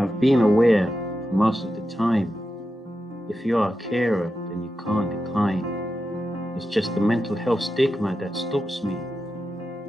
I've been aware most of the time. If you are a carer, then you can't decline. It's just the mental health stigma that stops me,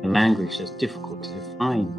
a language that's difficult to define.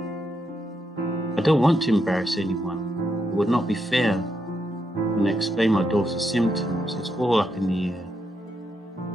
I don't want to embarrass anyone. It would not be fair. When I explain my daughter's symptoms, it's all up in the air.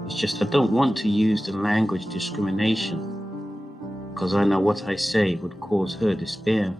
It's just I don't want to use the language discrimination because I know what I say would cause her despair.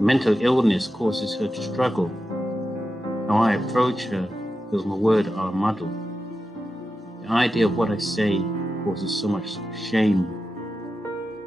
Mental illness causes her to struggle. How I approach her because my words are muddled. The idea of what I say causes so much shame.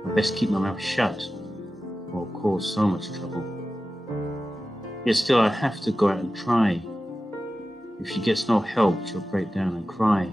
I best keep my mouth shut or cause so much trouble. Yet still I have to go out and try. If she gets no help, she'll break down and cry.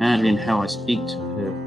Handling how I speak to her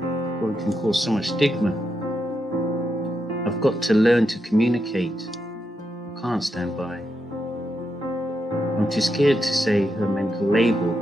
can cause so much stigma. I've got to learn to communicate. I can't stand by. I'm too scared to say her mental label.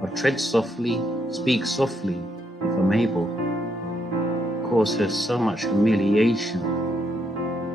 I tread softly, speak softly if I'm able. Cause her so much humiliation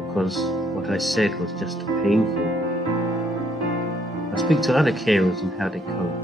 because what I said was just painful. I speak to other carers on how they cope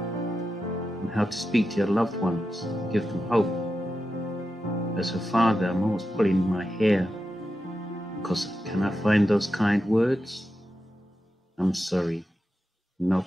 and how to speak to your loved ones, give them hope. As her father, I'm always pulling my hair because can I find those kind words? I'm sorry. Nope.